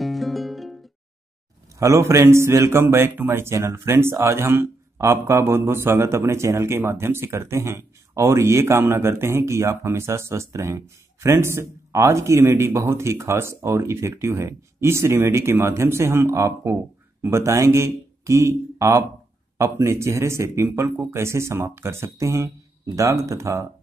Hello friends, welcome back to my channel. Friends, आज हम आपका बहुत बहुत स्वागत अपने चैनल के माध्यम से करते हैं और ये कामना करते हैं कि आप हमेशा स्वस्थ रहें। फ्रेंड्स, आज की रेमेडी बहुत ही खास और इफ़ेक्टिव है। इस रेमेडी के माध्यम से हम आपको बताएँगे कि आप अपने चेहरे से पिंपल को कैसे समाप्त कर सकते हैं, दाग तथा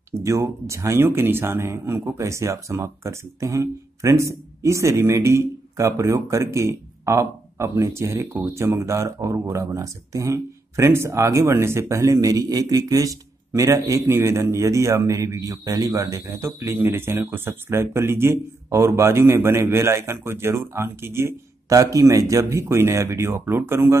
जो झाइयों के निशान हैं उनको कैसे आप समाप्त कर सकते हैं। फ्रेंड्स, इस रेमेडी का प्रयोग करके आप अपने चेहरे को चमकदार और गोरा बना सकते हैं। फ्रेंड्स, आगे बढ़ने से पहले मेरी एक रिक्वेस्ट मेरा एक निवेदन, यदि आप मेरी वीडियो पहली बार देख रहे हैं तो प्लीज़ मेरे चैनल को सब्सक्राइब कर लीजिए और बाजू में बने बेल आइकन को ज़रूर ऑन कीजिए ताकि मैं जब भी कोई नया वीडियो अपलोड करूँगा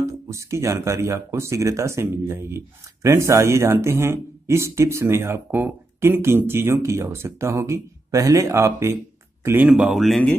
तो उसकी जानकारी आपको शीघ्रता से मिल जाएगी। फ्रेंड्स, आइए जानते हैं इस टिप्स में आपको किन किन चीज़ों की आवश्यकता होगी। पहले आप एक क्लीन बाउल लेंगे।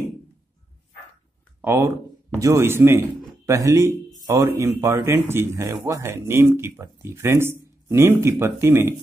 और जो इसमें पहली और इंपॉर्टेंट चीज़ है, वह है नीम की पत्ती। फ्रेंड्स नीम की पत्ती में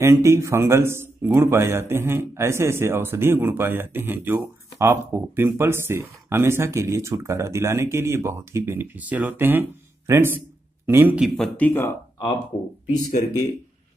एंटी फंगल्स गुण पाए जाते हैं। ऐसे ऐसे औषधीय गुण पाए जाते हैं जो आपको पिंपल्स से हमेशा के लिए छुटकारा दिलाने के लिए बहुत ही बेनिफिशियल होते हैं। फ्रेंड्स नीम की पत्ती का आपको पीस करके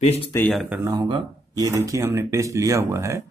पेस्ट तैयार करना होगा। ये देखिए, हमने पेस्ट लिया हुआ है।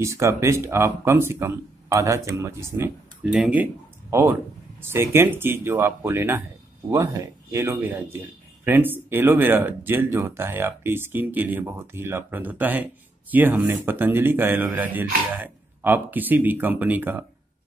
इसका पेस्ट आप कम से कम आधा चम्मच इसमें लेंगे। और सेकेंड चीज़ जो आपको लेना है, वह है aloe vera gel friends aloe vera gel जो होता है, आपकी स्किन के लिए बहुत ही लाभप्रद होता है। ये हमने पतंजलि का एलोवेरा जेल लिया है। आप किसी भी कंपनी का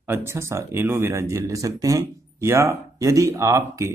अच्छा सा एलोवेरा जेल ले सकते हैं, या यदि आपके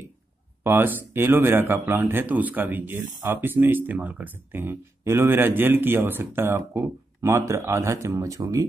पास एलोवेरा का प्लांट है तो उसका भी जेल आप इसमें इस्तेमाल कर सकते हैं। एलोवेरा जेल की आवश्यकता आपको मात्र आधा चम्मच होगी,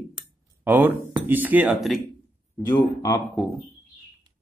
और इसके अतिरिक्त जो आपको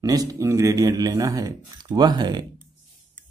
नेक्स्ट इंग्रेडिएंट लेना है, वह है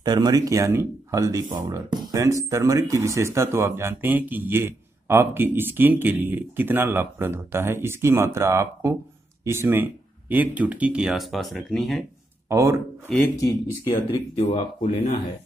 टर्मरिक यानी हल्दी पाउडर। फ्रेंड्स टर्मरिक की विशेषता तो आप जानते हैं कि ये आपकी स्किन के लिए कितना लाभप्रद होता है। इसकी मात्रा आपको इसमें एक चुटकी के आसपास रखनी है और एक चीज़ इसके अतिरिक्त जो आपको लेना है,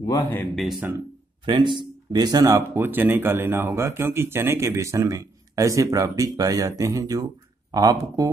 वह है बेसन। फ्रेंड्स बेसन आपको चने का लेना होगा, क्योंकि चने के बेसन में ऐसे प्रॉपर्टीज़ पाए जाते हैं जो आपको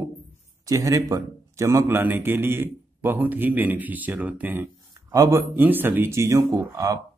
चेहरे पर चमक लाने के लिए बहुत ही बेनिफिशियल होते हैं। अब इन सभी चीज़ों को आप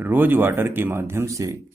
रोज वाटर के माध्यम से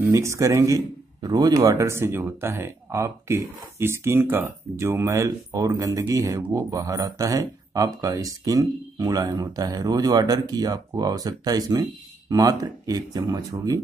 मिक्स करेंगे। रोज वाटर से जो होता है, आपके स्किन का जो मैल और गंदगी है, वो बाहर आता है। आपका स्किन मुलायम होता है। रोज वाटर की आपको आवश्यकता इसमें मात्र एक चम्मच होगी।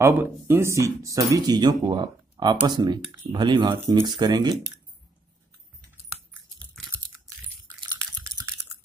अब इन सभी चीज़ों को आप आपस में भली भांत मिक्स करेंगे।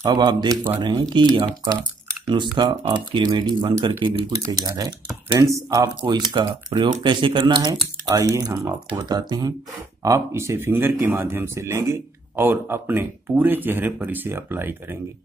अब आप देख पा रहे हैं कि आपका नुस्खा आपकी रेमेडी बन करके बिल्कुल तैयार है। फ्रेंड्स आपको इसका प्रयोग कैसे करना है, आइए हम आपको बताते हैं। आप इसे फिंगर के माध्यम से लेंगे और अपने पूरे चेहरे पर इसे अप्लाई करेंगे।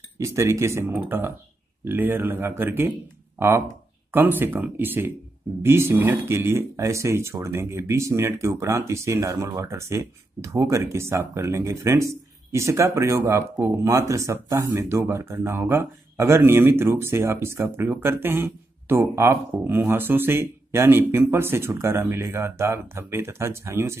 इस तरीके से मोटा लेयर लगा करके आप कम से कम इसे 20 मिनट के लिए ऐसे ही छोड़ देंगे। 20 मिनट के उपरांत इसे नॉर्मल वाटर से धो करके साफ़ कर लेंगे। फ्रेंड्स इसका प्रयोग आपको मात्र सप्ताह में दो बार करना होगा। अगर नियमित रूप से आप इसका प्रयोग करते हैं तो आपको मुहासों से, यानी पिंपल से छुटकारा मिलेगा, दाग, धब्बे तथा झाइयों से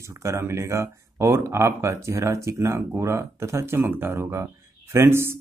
छुटकारा मिलेगा और आपका चेहरा चिकना, गोरा तथा चमकदार होगा। फ्रेंड्स,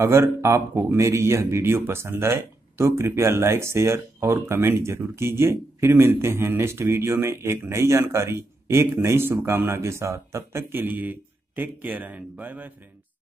अगर आपको मेरी यह वीडियो पसंद आए तो कृपया लाइक, शेयर और कमेंट ज़रूर कीजिए। फिर मिलते हैं नेक्स्ट वीडियो में एक नई जानकारी, एक नई शुभकामना के साथ। तब तक के लिए Take care and bye bye friends.